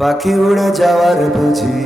পাখি উড়ে যাওয়ার বুঝি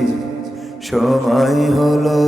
সময় হলো।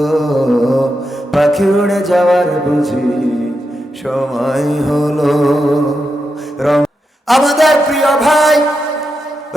পাখি উড়ে যাওয়ার বুঝি সময় হলো। আমাদের প্রিয় ভাই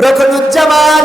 রকনুজ্জামান,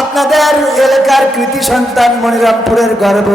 আপনাদের এলাকার কৃতি সন্তান মনিরামপুরের গর্ব।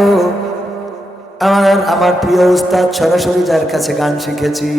আমার আমার প্রিয় উস্তাদ সরাসরি যার কাছে গান শিখেছি।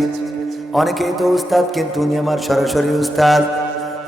অনেকেই তো উস্তাদ, কিন্তু উনি আমার সরাসরি উস্তাদ।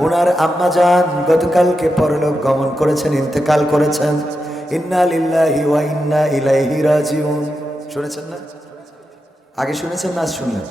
ওনার আম্মা যান গতকালকে পরলোক গমন করেছেন, ইন্তেকাল করেছেন। ইন্না লিল্লাহি ওয়া ইন্না ইলাইহি রাজিউন। শুনেছেন না? আগে শুনেছেন না শুনলেন?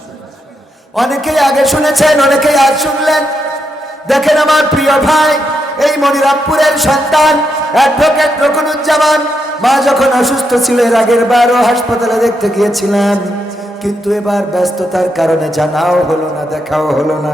অনেকেই আগে শুনেছেন, অনেকেই আজ শুনলেন। দেখেন আমার প্রিয় ভাই, এই মনিরামপুরের সন্তান অ্যাডভোকেট রকনুজ্জামান। মা যখন অসুস্থ ছিল, এর আগের বারও হাসপাতালে দেখতে গিয়েছিলাম কিন্তু এবার ব্যস্ততার কারণে জানাও হলো না, দেখাও হলো না।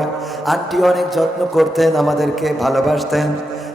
আন্টি অনেক যত্ন করতেন, আমাদেরকে ভালোবাসতেন।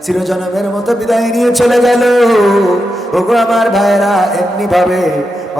চিরজনমের মতো বিদায় নিয়ে চলে গেল। ওগো আমার ভাইরা এমনি ভাবে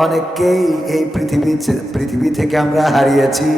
অনেককেই এই পৃথিবী পৃথিবী থেকে আমরা হারিয়েছি।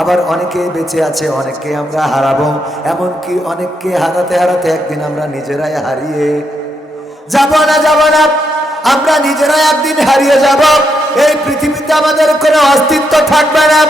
আবার অনেকে বেঁচে আছে, অনেককে আমরা হারাবো। এমনকি অনেককে হারাতে হারাতে একদিন আমরা নিজেরাই হারিয়ে যাব না যাব না। আমরা নিজেরাই একদিন হারিয়ে যাব। এই পৃথিবীতে আমাদের কোনো অস্তিত্ব থাকবে না।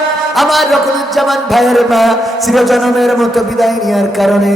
আমার রকনুজ্জামান ভাইয়ের মা চিরজনমের মতো বিদায় নেওয়ার কারণে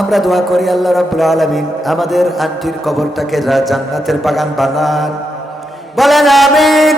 আমরা দোয়া করি আল্লাহ রাব্বুল আলামিন আমাদের আন্টির কবরটাকে জান্নাতের বাগান বানান। বলেন আমিন।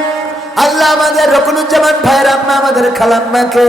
আল্লাহ আমাদের রকনুজ্জামান ভাইয়ের আম্মা আমাদের খালাম্মাকে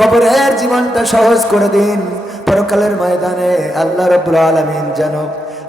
কবরের জীবনটা সহজ করে দিন। পরকালের ময়দানে আল্লাহ রব্বুল আলামিন যেন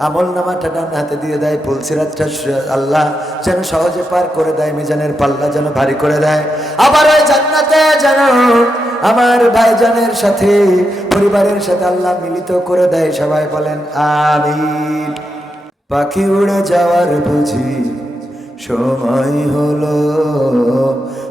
আমল নামাটা ডান হাতে দিয়ে দেয় পুলসিরাতটা আল্লাহ যেন সহজে পার করে দেয়, মিজানের পাল্লা যেন ভারী করে দেয়। আবার ওই জান্নাতে যেন আমার ভাইজানের সাথে, পরিবারের সাথে আল্লাহ মিলিত করে দেয়, সবাই বলেন, আমিন। পাখি উড়ে যাওয়ার বুঝি সময় হলো।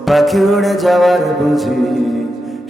পাখি উড়ে যাওয়ার বুঝি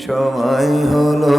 সময় হলো।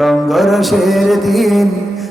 রঙ্গরসের দিন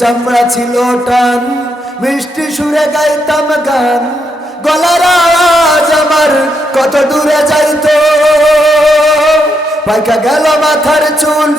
চামড়া ছিল টান, মিষ্টি সুরে গাইতাম গান। গলার আওয়াজ আমার কত দূরে যাইতো। পাইকা গেল মাথার চুল,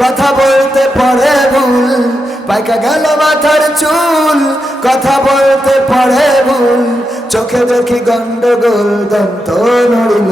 কথা বলতে পড়ে ভুল। পাইকা গেল মাথার চুল, কথা বলতে পড়ে ভুল। চোখে দেখি গন্ডগোল দন্ত নড়িল।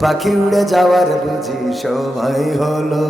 পাখি উড়ে যাওয়ার বুঝি সময় হলো।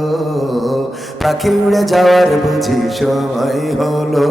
পাখি উড়ে যাওয়ার বুঝি সময় হলো।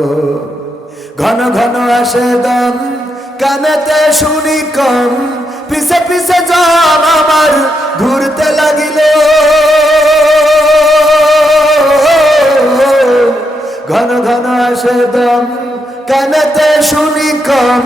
ঘন ঘন আসে দম, কানেতে শুনি কম। পিছে পিছে জম আমার ঘুরতে লাগিল। ঘন ঘন আসে দম, কানেতে শুনি কম।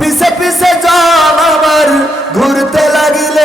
পিছে পিছে জম আমার ঘুরতে লাগিল।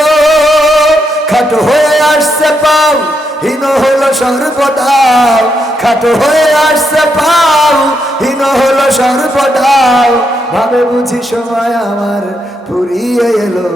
খাটো হয়ে আসছে পাও, হীন হলো সর্বদাও খাটো হয়ে আসছে পাও, হীন হলো সর্বদাও ভাবে বুঝি সময় আমার ফুরিয়ে এলো।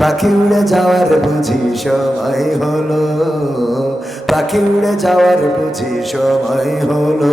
পাখি উড়ে যাওয়ার বুঝি সময় হলো। পাখি উড়ে যাওয়ার বুঝি সময় হলো।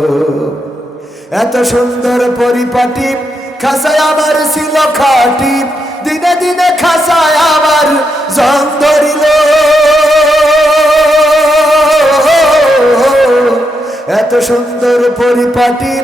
এত সুন্দর পরিপাটি খাসায় আমার ছিল খাটি। দিনে দিনে খাসায় আমার জং ধরিল। এত সুন্দর পরিপাটি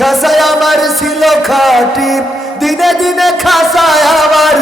খাসায় আমার ছিল খাটি। দিনে দিনে খাসায় আমার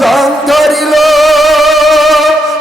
জং ধরিল।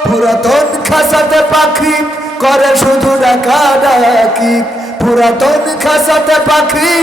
পুরাতন খাসাতে পাখি করে শুধু ডাকা ডাকি। পুরাতন খাসাতে পাখি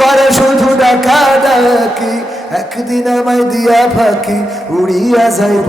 করে শুধু ডাকা ডাকি একদিন আমায় দিয়া পাখি উড়িয়া যাইব।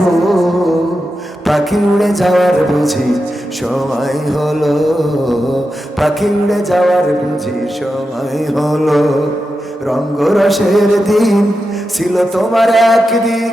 পাখি উড়ে যাওয়ার বুঝি সময় হলো। পাখি উড়ে যাওয়ার বুঝি সময় হলো। রঙ্গরসের দিন ছিল তোমার একদিন।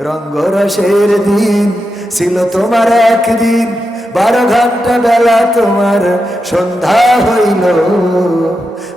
রঙ্গরসের দিন ছিল তোমার একদিন। বারো ঘণ্টা বেলা তোমার সন্ধ্যা হইল।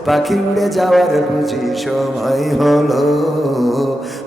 পাখি উড়ে যাওয়ার বুঝি সময় হলো।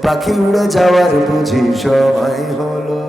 পাখি উড়ে যাওয়ার বুঝি সময় হলো।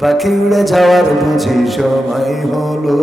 পাখি উড়ে যাওয়ার বুঝি সময় হলো।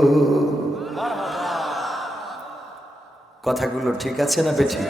কথাগুলো ঠিক আছে না বেঠিক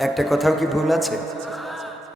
একটা কথাও কি ভুল আছে?